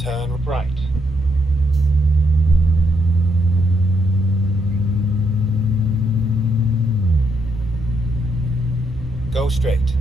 turn right. Go straight.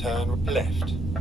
turn left.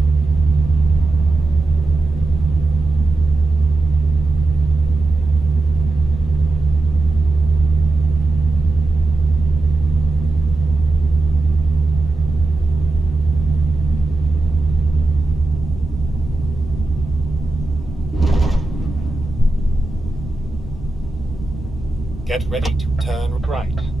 ready to turn right.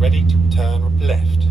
ready to turn left.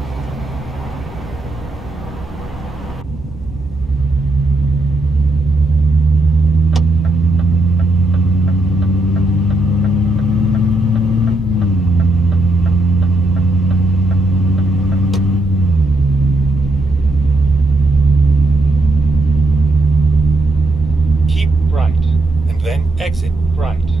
exit right.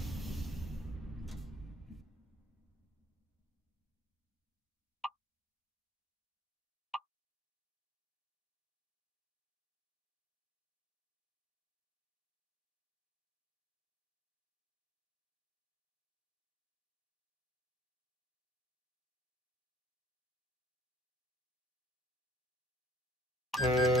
Mm-hmm.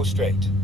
Go straight.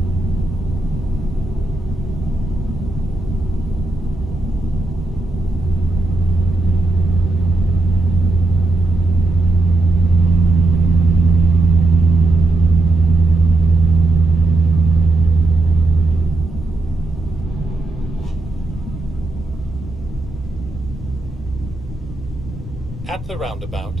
The roundabout,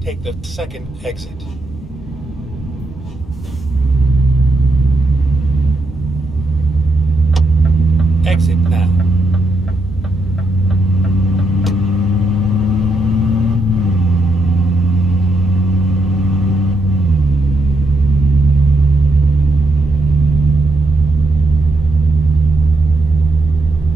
take the second exit.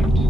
Exit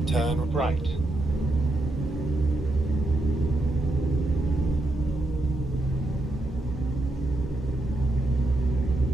turn right.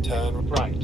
Turn right.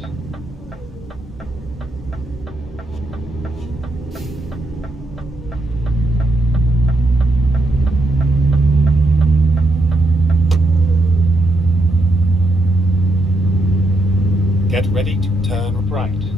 Get ready to turn right.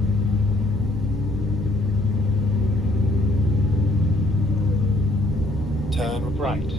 Turn right,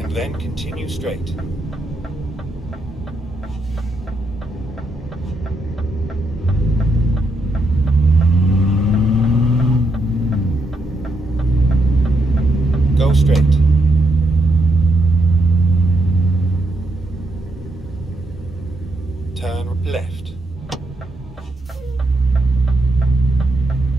and then continue straight.